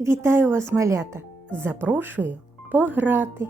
Вітаю вас, малята! Запрошую пограти.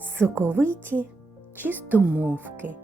Соковиті чистомовки.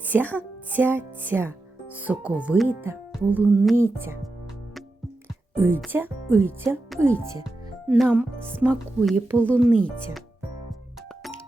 Ця ця ця соковита полуниця. Иця, иця, иця, нам смакує полуниця.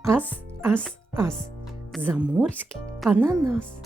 Ас, ас, ас, заморський ананас.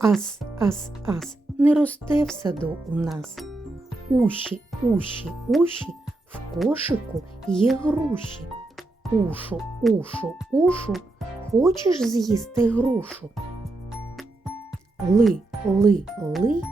Ас, ас, ас, не росте в саду у нас. Уші, уші, уші, в кошику є груші. Ушу, ушу, ушу, хочеш з'їсти грушу? Ли, ли, ли,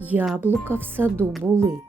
яблука в саду були.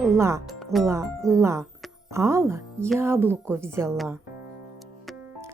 Ла, ла, ла, Алла яблуко взяла.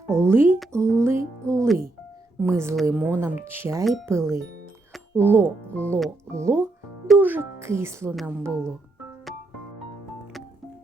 Ли, ли, ли, ми з лимоном чай пили. Ло, ло, ло, дуже кисло нам було.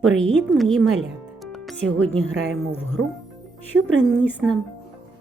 Привіт, мої малята! Сьогодні граємо в гру, що приніс нам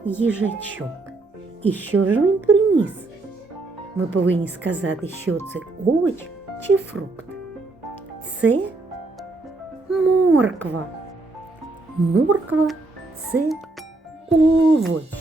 їжачок. І що ж він приніс? Ми повинні сказати, що це овоч чи фрукт. Це морква. Морква це овоч.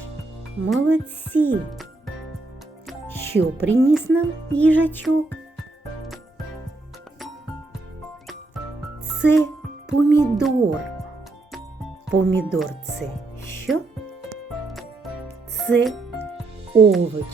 Молодці. Що приніс нам їжачок? Це помідор. Помідор це що? Це овоч.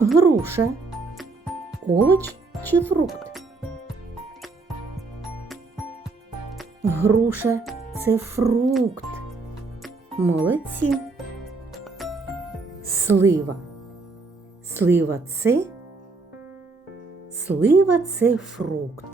Груша. Овоч чи фрукт? Груша це фрукт. Молодці. Слива. Слива це Слива це фрукт.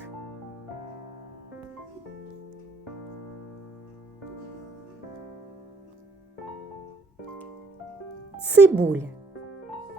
Цибуля.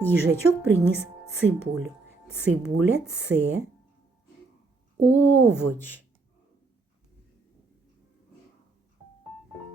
Їжачок приніс цибулю. Цибуля це овоч.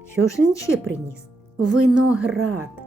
Що ж він ще приніс? Виноград.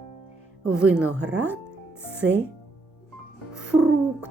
Виноград це фрукт.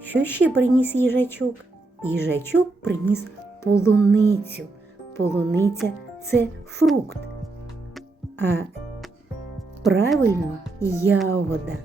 Що ще приніс їжачок? Їжачок приніс полуницю. Полуниця це фрукт. А правильно ягода.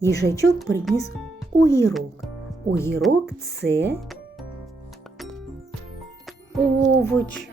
Їжачок приніс огірок. Огірок це овоч.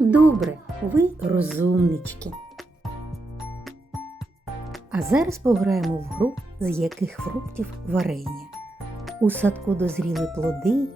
Добре, ви розумнички. А зараз пограємо в гру, з яких фруктів варення. У садку дозріли плоди,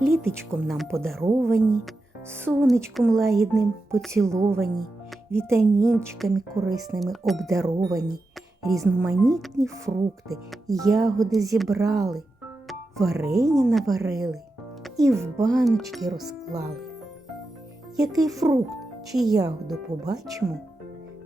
літочком нам подаровані, сонечком лагідним поціловані, вітамінчиками корисними обдаровані, різноманітні фрукти, ягоди зібрали, варення наварили і в баночки розклали. Який фрукт чи ягоду побачимо,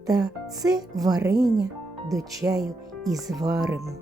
та це варення до чаю і зваримо.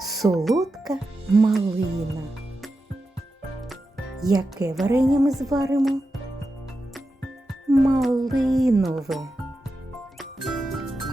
Солодка малина. Яке варення ми зваримо? Малинове.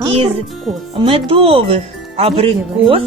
Із медових. Абрикос,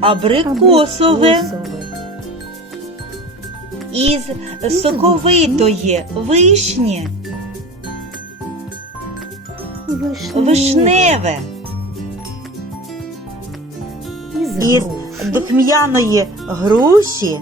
абрикосове, із соковитої вишні, Вишневе. із духм'яної груші,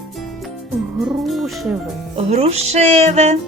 грушеве. грушеве,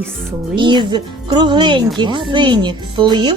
Із слив. із кругленьких синіх слив,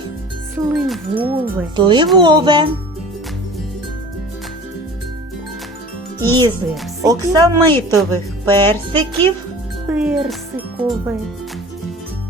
сливове. сливове, із Персиків. оксамитових персиків, Персикове.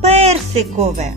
персикове,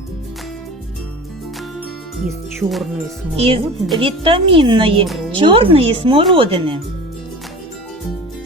Із чорної із смородини. вітамінної Смородинове. чорної смородини,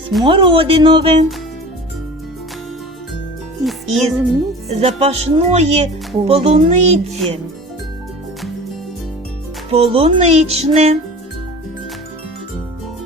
смородинове, Із Із запашної полуниці. Полуничне.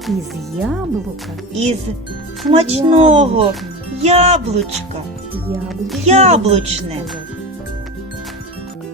Із яблука. Із смачного яблучка. Яблучне. Яблучне.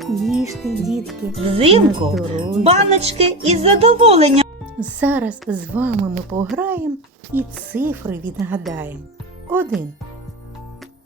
Їжте, дітки. Взимку баночки із задоволенням. Зараз з вами ми пограємо і цифри відгадаємо. Один,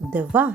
два,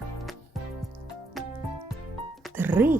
три,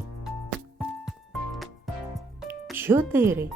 чотири,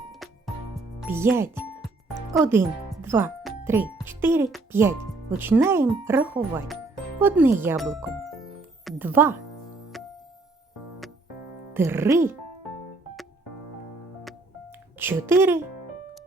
п'ять. Один, два, три, чотири, п'ять. Починаємо рахувати. Одне яблуко. Два. Три. Чотири.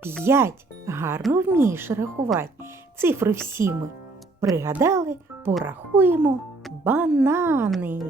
П'ять. Гарно вмієш рахувати. Цифри всі ми пригадали, порахуємо банани.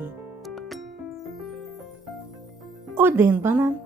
Один банан.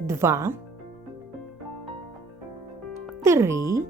Два. Три.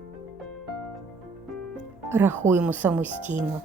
Рахуємо самостійно.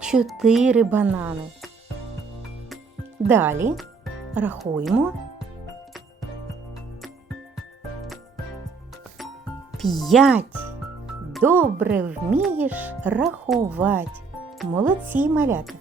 Чотири банани. Далі рахуємо. П'ять. Добре вмієш рахувати. Молодці, малята.